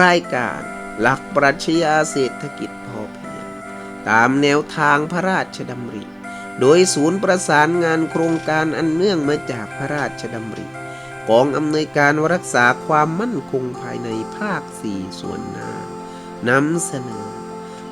รายการ หลักปรัชญาเศรษฐกิจพอเพียง ตามแนวทางพระราชดำริ โดยศูนย์ประสานงานโครงการอันเนื่องมาจากพระราชดำริกองอำนวยการรักษาความมั่นคงภายในภาคสี่ส่วนหน้านำเสนอ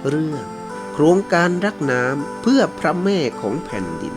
เรื่อง โครงการรักน้ำเพื่อพระแม่ของแผ่นดิน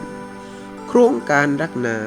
โครงการรักน้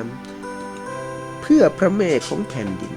ำเพื่อพระแม่ของแผ่นดิน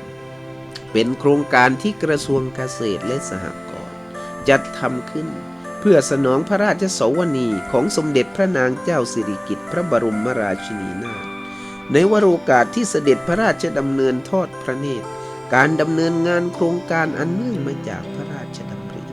เป็นโครงการที่กระทรวงเกษตรและสหกรณ์จัดทำขึ้น เพื่อสนองพระราชสวนีของสมเด็จพระนางเจ้าสิริกิติ์พระบรมราชินีนาถในวโรกาสที่เสด็จพระราชดำเนินทอดพระเนตร การดำเนินงานโครงการอันเนื่องมาจากพระราชดำริ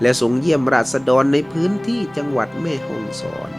และทรงเยี่ยมราษฎรในพื้นที่จังหวัดแม่ฮ่องสอน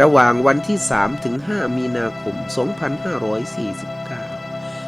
ระหว่างวันที่3ถึง5มีนาคม 2549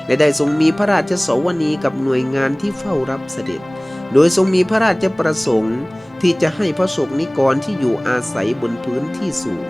และได้ทรงมีพระราชสวนีกับหน่วยงานที่เฝ้ารับเสด็จ โดยทรงมีพระราชประสงค์ที่จะให้พระสงฆ์นิกรที่อยู่อาศัยบนพื้นที่สูง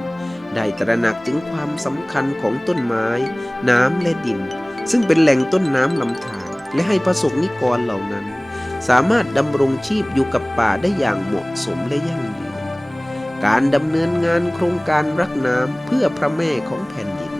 ได้ตระหนักถึงความสำคัญของต้นไม้ น้ำและดิน ซึ่งเป็นแหล่งต้นน้ำลำธารและให้พระสงฆ์นิกรเหล่านั้น สามารถดำรงชีพอยู่กับป่าได้อย่างเหมาะสมและยั่งยืนการดำเนินงานโครงการรักน้ำเพื่อพระแม่ของแผ่นดิน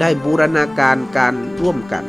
ได้บูรณาการการร่วมกัน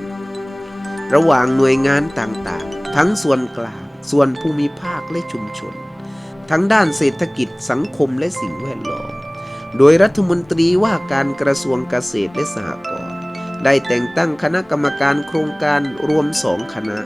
ระหว่างหน่วยงานต่างๆ ทั้งส่วนกลาง ส่วนภูมิภาคและชุมชน ทั้งด้านเศรษฐกิจสังคมและสิ่งแวดล้อม โดยรัฐมนตรีว่าการกระทรวงเกษตรและสหกรณ์ได้แต่งตั้งคณะกรรมการโครงการรวมสองคณะ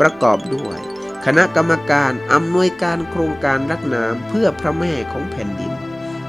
ประกอบด้วย คณะกรรมการอำนวยการโครงการรักน้ำเพื่อพระแม่ของแผ่นดิน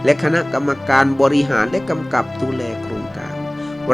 และคณะกรรมการบริหารและกำกับดูแลโครงการ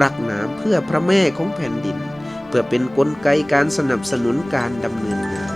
รักน้ำเพื่อพระแม่ของแผ่นดิน เพื่อเป็นนกลไกการสนับสนุนการดำเนินงาน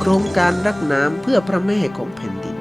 โครงการรักน้ำเพื่อพระแม่ของแผ่นดิน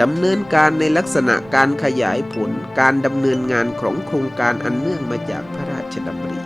ดำเนินการในลักษณะการขยายผลการดำเนินงานของโครงการอันเนื่องมาจากพระราชดำริ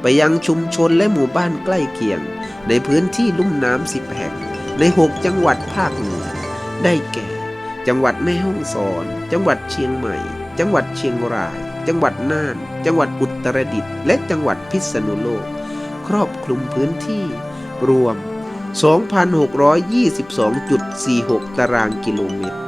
ไปยังชุมชนและหมู่บ้านใกล้เคียง ในพื้นที่ลุ่มน้ำสิบแห่งในหกจังหวัดภาคเหนือ ได้แก่ จังหวัดแม่ฮ่องสอน จังหวัดเชียงใหม่ จังหวัดเชียงราย จังหวัดน่าน จังหวัดอุตรดิตถ์และจังหวัดพิษณุโลก ครอบคลุมพื้นที่รวม 2,622.46 ตารางกิโลเมตร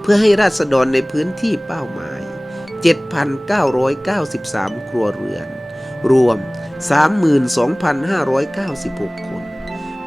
เพื่อให้ราษฎรในพื้นที่เป้าหมาย 7,993 ครัวเรือน รวม 32,596 คน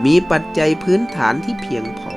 มีปัจจัยพื้นฐานที่เพียงพอ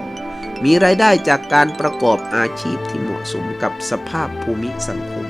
มีรายได้จากการประกอบอาชีพที่เหมาะสมกับสภาพภูมิสังคม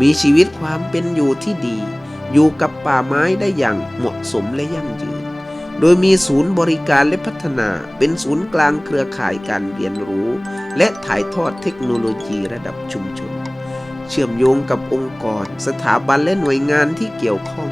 มีชีวิตความเป็นอยู่ที่ดี อยู่กับป่าไม้ได้อย่างเหมาะสมและยั่งยืน โดยมีศูนย์บริการและพัฒนาเป็นศูนย์กลางเครือข่ายการเรียนรู้ และถ่ายทอดเทคโนโลยีระดับชุมชน เชื่อมโยงกับองค์กร สถาบันและหน่วยงานที่เกี่ยวข้อง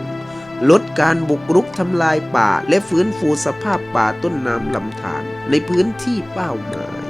ลดการบุกรุกทำลายป่า และฟื้นฟูสภาพป่าต้นน้ำลำธารในพื้นที่เป้าหมาย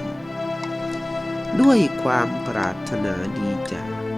ด้วยความปรารถนาดีจาก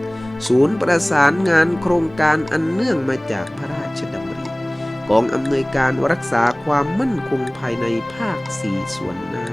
ศูนย์ประสานงานโครงการอันเนื่องมาจากพระราชดำริกองอำนวยการรักษาความมั่นคงภายในภาคสี่ส่วนหน้า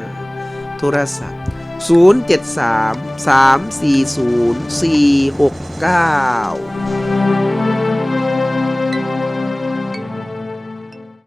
โทรศัพท์ 073 340 469